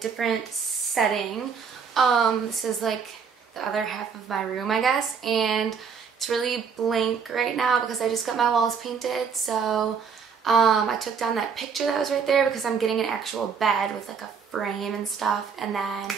different setting. Um, this is like the other half of my room, I guess, and it's really blank right now because I just got my walls painted, so um, I took down that picture that was right there because I'm getting an actual bed with like a frame and stuff, and then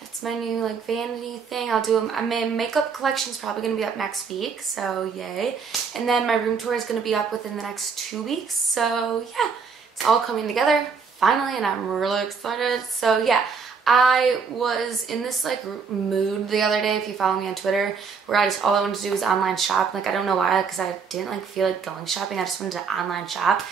that's my new like vanity thing. I'll do my makeup collection is probably going to be up next week, so yay. And then my room tour is going to be up within the next two weeks, so yeah, it's all coming together finally, and I'm really excited. So yeah, I was in this like mood the other day, if you follow me on Twitter, where I just, all I wanted to do was online shop. Like, I don't know why, because I didn't like feel like going shopping. I just wanted to online shop.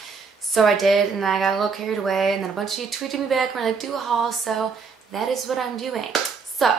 So I did, and I got a little carried away, and then a bunch of you tweeted me back and were like, do a haul, so that is what I'm doing. So,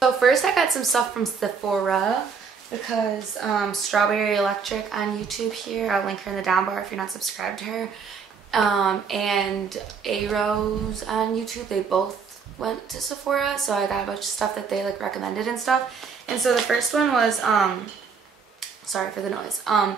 so first I got some stuff from Sephora because um, Strawberry Electric on YouTube here, I'll link her in the down bar if you're not subscribed to her, um, and A Rose on YouTube, they both went to Sephora, so I got a bunch of stuff that they like recommended and stuff. And so the first one was, um, sorry for the noise, um,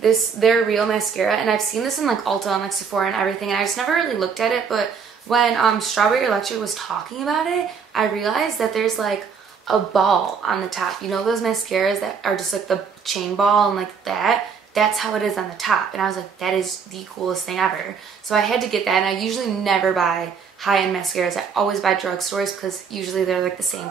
this, They're Real mascara, and I've seen this in like Ulta and like Sephora and everything, and I just never really looked at it, but when um, Strawberry Electric was talking about it, I realized that there's like a ball on the top. You know those mascaras that are just like the chain ball and like that? That's how it is on the top. And I was like, that is the coolest thing ever. So I had to get that. And I usually never buy high-end mascaras. I always buy drugstores because usually they're like the same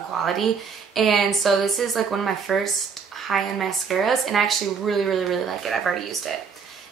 quality. And so this is like one of my first high-end mascaras. And I actually really, really, really like it. I've already used it.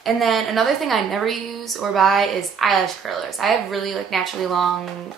And then another thing I never use or buy is eyelash curlers. I have really like naturally long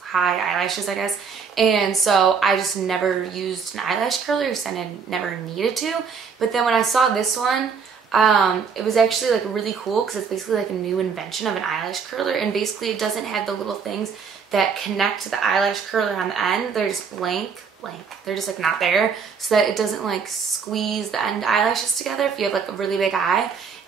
high eyelashes, I guess. And so I just never used an eyelash curler because I never needed to. But then when I saw this one, um, it was actually like really cool because it's basically like a new invention of an eyelash curler. And basically it doesn't have the little things that connect to the eyelash curler on the end. They're just blank, blank. They're just like not there so that it doesn't like squeeze the end eyelashes together if you have like a really big eye.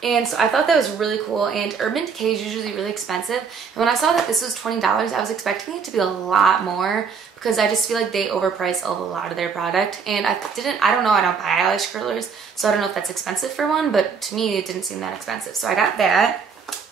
And so I thought that was really cool and Urban Decay is usually really expensive. And when I saw that this was $20, I was expecting it to be a lot more because I just feel like they overprice a lot of their product. And I didn't, I don't know, I don't buy eyelash curlers, so I don't know if that's expensive for one, but to me it didn't seem that expensive. So I got that.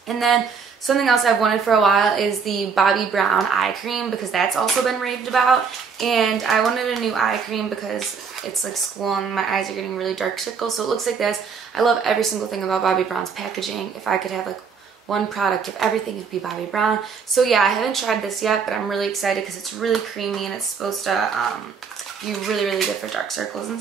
And then Something else I've wanted for a while is the Bobbi Brown eye cream because that's also been raved about. And I wanted a new eye cream because it's like school and my eyes are getting really dark circles. So it looks like this. I love every single thing about Bobbi Brown's packaging. If I could have like one product of everything, it'd be Bobbi Brown. So yeah, I haven't tried this yet, but I'm really excited because it's really creamy and it's supposed to um, be really, really good for dark circles and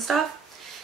stuff.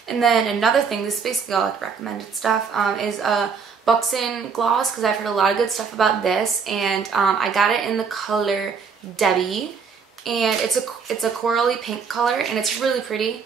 And then another thing, this is basically all like recommended stuff, um, is a Buxom gloss because I've heard a lot of good stuff about this and um, I got it in the color Debbie and it's a it's a corally pink color and it's really pretty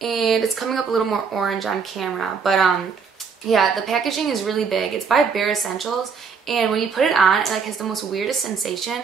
and it's coming up a little more orange on camera but um yeah the packaging is really big. It's by Bare Escentuals and when you put it on it like has the most weirdest sensation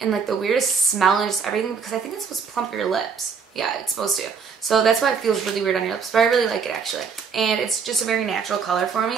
and like the weirdest smell and just everything because I think it's supposed to plump your lips. Yeah it's supposed to. So that's why it feels really weird on your lips but I really like it actually. And it's just a very natural color for me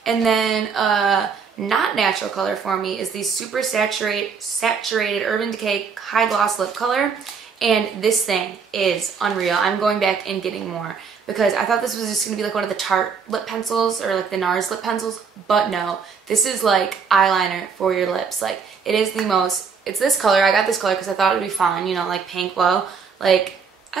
and then uh, not natural color for me is the super saturate, saturated Urban Decay High Gloss Lip Color. And this thing is unreal. I'm going back and getting more because I thought this was just going to be like one of the Tarte lip pencils or like the NARS lip pencils. But no, this is like eyeliner for your lips. Like it is the most, it's this color. I got this color because I thought it would be fun, you know, like pink glow. Like, I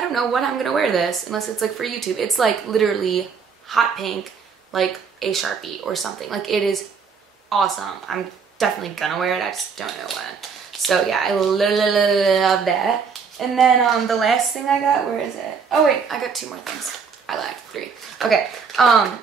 don't know when I'm going to wear this unless it's like for YouTube. It's like literally hot pink, like a Sharpie or something. Like it is awesome. I'm definitely gonna wear it. I just don't know when. So yeah, I love that. And then um, the last thing I got, where is it? Oh wait, I got two more things. I lied, three. Okay, um,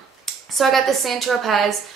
so I got the Saint Tropez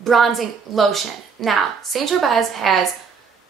bronzing lotion. Now, Saint Tropez has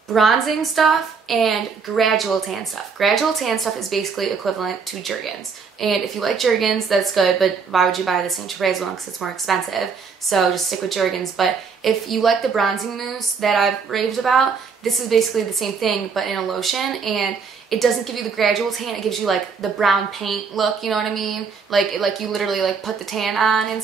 bronzing stuff and gradual tan stuff. Gradual tan stuff is basically equivalent to Jergens. And if you like Jergens, that's good, but why would you buy the St. Tropez one? Because it's more expensive. So just stick with Jergens. But if you like the bronzing mousse that I've raved about, this is basically the same thing, but in a lotion. And it doesn't give you the gradual tan. It gives you like the brown paint look, you know what I mean? Like, like you literally like put the tan on and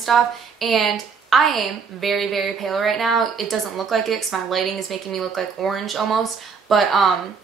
stuff. And I am very, very pale right now. It doesn't look like it because my lighting is making me look like orange almost. But um,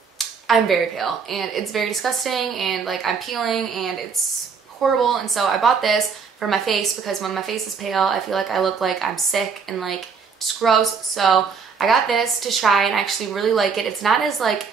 I'm very pale and it's very disgusting and like I'm peeling and it's horrible. And so I bought this for my face because when my face is pale, I feel like I look like I'm sick and like just gross. So I got this to try and I actually really like it. It's not as like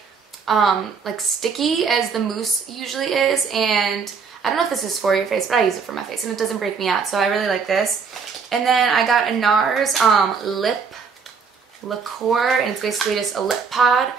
um, like sticky as the mousse usually is and I don't know if this is for your face, but I use it for my face and it doesn't break me out. So I really like this. And then I got a NARS um, lip liqueur and it's basically just a lip pod.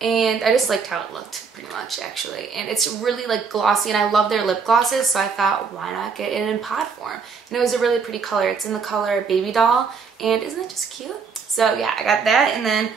And I just liked how it looked pretty much actually. And it's really like glossy and I love their lip glosses so I thought why not get it in pod form? And it was a really pretty color. It's in the color baby doll and isn't it just cute? So yeah I got that and then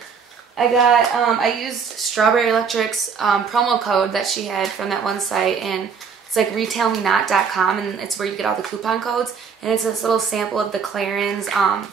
I got um, I used Strawberry Electric's um, promo code that she had from that one site and like retailmenot.com and it's where you get all the coupon codes. And it's this little sample of the Clarins um,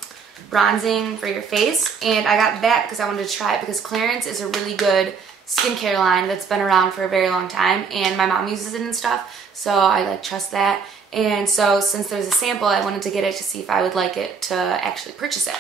bronzing for your face. And I got that because I wanted to try it because Clarins is a really good skincare line that's been around for a very long time and my mom uses it and stuff so I like trust that. And so since there's a sample I wanted to get it to see if I would like it to actually purchase it.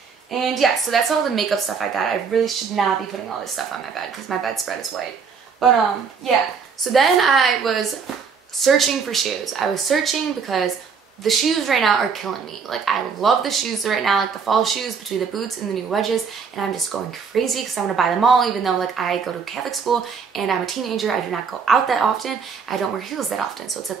And yeah so that's all the makeup stuff I got. I really should not be putting all this stuff on my bed because my bedspread is white. But um yeah. So then I was searching for shoes I was searching because the shoes right now are killing me. Like I love the shoes right now, like the fall shoes between the boots and the new wedges, and I'm just going crazy because I want to buy them all, even though like I go to Catholic school and I'm a teenager. I do not go out that often. I don't wear heels that often. So it's like,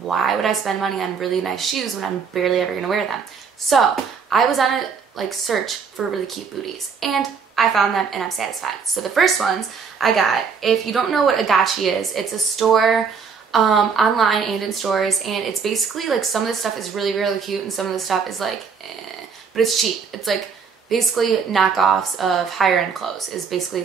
why would I spend money on really nice shoes when I'm barely ever gonna wear them? So I was on a like search for really cute booties and I found them and I'm satisfied. So the first ones I got, if you don't know what A'GACI is, it's a store um, online and in stores and it's basically like some of the stuff is really really cute and some of the stuff is like eh, but it's cheap. It's like basically knockoffs of higher end clothes is basically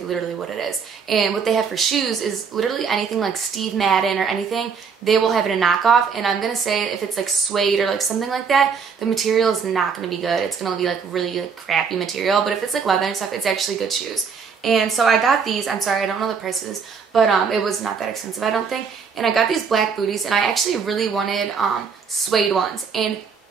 literally what it is. And what they have for shoes is literally anything like Steve Madden or anything they will have it a knockoff. And I'm gonna say if it's like suede or like something like that the material is not gonna be good. It's gonna be like really like crappy material. But if it's like leather and stuff it's actually good shoes. And so I got these, I'm sorry, I don't know the prices, but um, it was not that expensive, I don't think. And I got these black booties, and I actually really wanted um, suede ones. And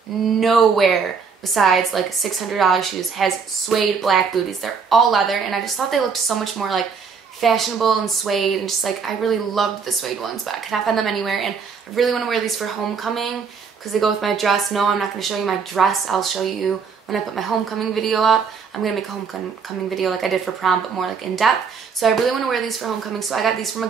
nowhere besides like $600 shoes has suede black booties. They're all leather, and I just thought they looked so much more like fashionable and suede and just like I really loved the suede ones but I could not find them anywhere and I really want to wear these for homecoming because they go with my dress. No, I'm not going to show you my dress. I'll show you when I put my homecoming video up. I'm going to make a homecoming video like I did for prom, but more like in depth. So I really want to wear these for homecoming. So I got these from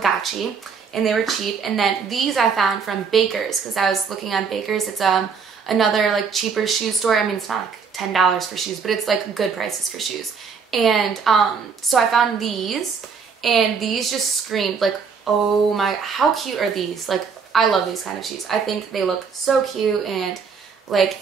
A'GACI and they were cheap. And then these I found from Baker's because I was looking on Baker's. It's um another like cheaper shoe store. I mean, it's not like $10 for shoes, but it's like good prices for shoes. And um, so I found these and these just screamed like, oh my, how cute are these? Like, I love these kind of shoes. I think they look so cute and like,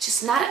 just not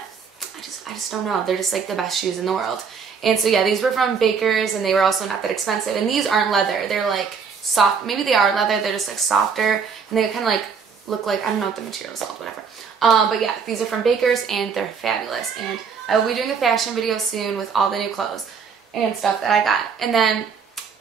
I just, I just don't know. They're just like the best shoes in the world. And so yeah, these were from Baker's and they were also not that expensive. And these aren't leather. They're like soft. Maybe they are leather. They're just like softer. And they kind of like look like, I don't know what the material is called, whatever. Um, but yeah, these are from Baker's and they're fabulous. And I will be doing a fashion video soon with all the new clothes and stuff that I got. And then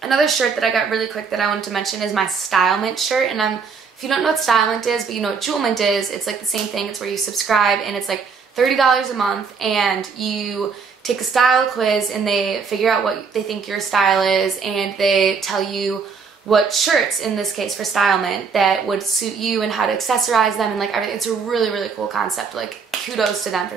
another shirt that I got really quick that I wanted to mention is my Style Mint shirt. And I'm, if you don't know what Style Mint is, but you know what JewelMint is, it's like the same thing. It's where you subscribe and it's like $30 a month and you take a style quiz and they figure out what they think your style is and they tell you what shirts in this case for Style Mint that would suit you and how to accessorize them and like everything it's a really really cool concept like kudos to them for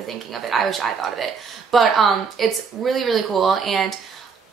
thinking of it i wish i thought of it but um it's really really cool and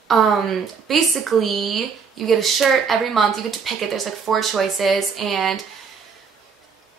um basically you get a shirt every month you get to pick it there's like four choices and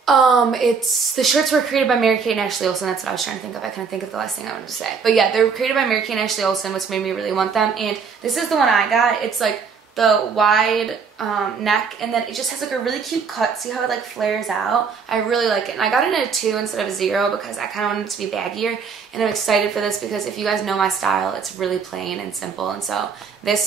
um, it's, the shirts were created by Mary Kate and Ashley Olsen. That's what I was trying to think of. I couldn't think of the last thing I wanted to say. But yeah, they were created by Mary Kate and Ashley Olsen, which made me really want them. And this is the one I got. It's like the wide um, neck and then it just has like a really cute cut. See how it like flares out? I really like it. And I got it in a two instead of a zero because I kind of wanted it to be baggier. And I'm excited for this because if you guys know my style, it's really plain and simple. And so this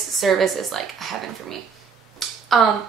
service is like heaven for me. Um,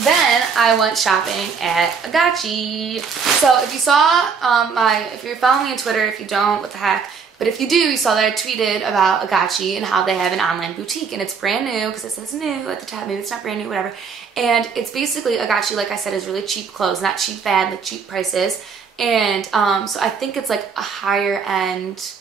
then I went shopping at A'GACI. So if you saw um, my, if you're following me on Twitter, if you don't, what the heck. But if you do, you saw that I tweeted about A'GACI and how they have an online boutique and it's brand new because it says new at the top. Maybe it's not brand new, whatever. And it's basically A'GACI, like I said, is really cheap clothes, not cheap fad, like cheap prices. And um, so I think it's like a higher end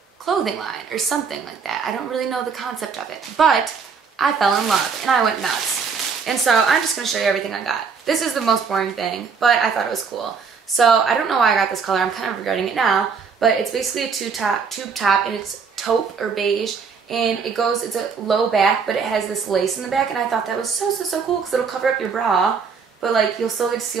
clothing line or something like that. I don't really know the concept of it, but I fell in love and I went nuts. And so I'm just going to show you everything I got. This is the most boring thing, but I thought it was cool. So I don't know why I got this color. I'm kind of regretting it now. But it's basically a tube top, tube top and it's taupe or beige. and it goes, it's a low back, but it has this lace in the back, and I thought that was so, so, so cool because it'll cover up your bra, but like you'll still get to see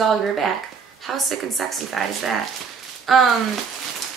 all your back. How sick and sexified is that? Um,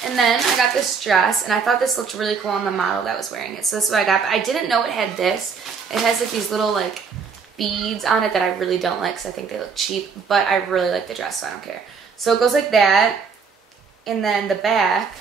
and then I got this dress, and I thought this looked really cool on the model that was wearing it. So this is what I got. But I didn't know it had this. It has like these little like beads on it that I really don't like because I think they look cheap. But I really like the dress, so I don't care. So it goes like that. And then the back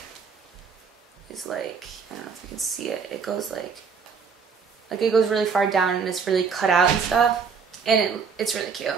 is like, I don't know if you can see it. It goes like, like it goes really far down and it's really cut out and stuff. And it, it's really cute.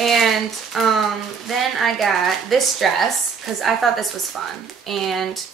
And um, then I got this dress because I thought this was fun. And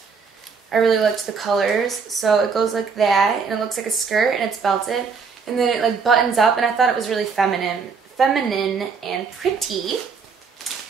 I really liked the colors. So it goes like that and it looks like a skirt and it's belted. And then it like buttons up and I thought it was really feminine, feminine and pretty.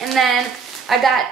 And then I got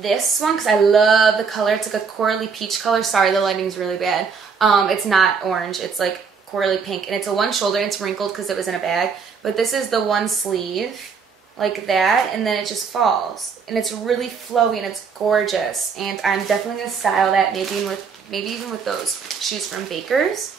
this one because I love the color. It's like a corally peach color. Sorry, the lighting's really bad. Um, it's not orange. It's like corally pink. And it's a one shoulder. And it's wrinkled because it was in a bag. But this is the one sleeve like that. And then it just falls. And it's really flowy and it's gorgeous. And I'm definitely going to style that maybe with maybe even with those shoes from Baker's.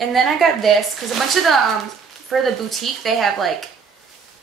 And then I got this because a bunch of the, um, for the boutique, they have like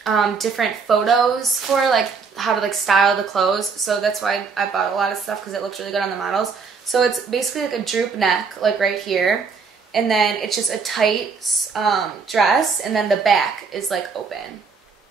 um, different photos for like how to like style the clothes. So that's why I bought a lot of stuff because it looks really good on the models. So it's basically like a droop neck, like right here. And then it's just a tight um, dress. And then the back is like open.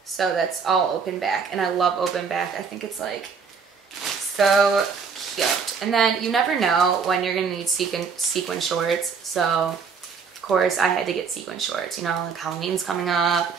So that's all open back. And I love open back. I think it's like so cute. And then you never know when you're going to need sequin, sequin shorts. So of course I had to get sequin shorts. You know, like Halloween's coming up.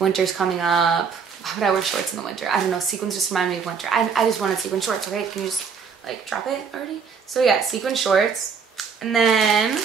Winter's coming up why would I wear shorts in the winter? I don't know. Sequins just remind me of winter. I, I just wanted sequin shorts, okay? Can you just like drop it already? So yeah, sequin shorts. And then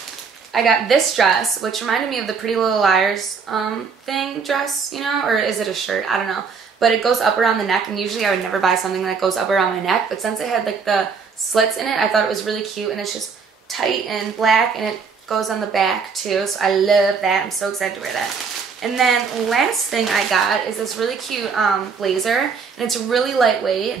I got this dress, which reminded me of the Pretty Little Liars um, thing dress, you know? Or is it a shirt? I don't know. But it goes up around the neck, and usually I would never buy something that goes up around my neck. But since it had like the slits in it, I thought it was really cute, and it's just tight and black, and it goes on the back too. So I love that. I'm so excited to wear that. And then last thing I got is this really cute um, blazer. And it's really lightweight.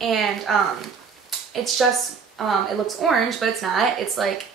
And um, it's just, um, it looks orange, but it's not. It's like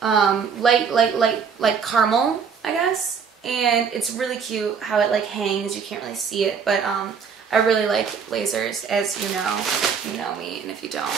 um, light, light, light, like caramel, I guess. And it's really cute how it like hangs. You can't really see it. But um, I really like blazers, as you know. You know me, and if you don't.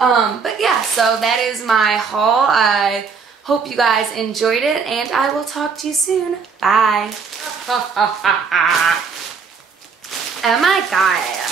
Um, but yeah, so that is my haul. I Hope you guys enjoyed it, and I will talk to you soon. Bye. oh my god.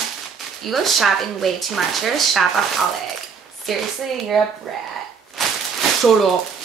You go shopping way too much. You're a shopaholic. Seriously, you're a brat. Shut up.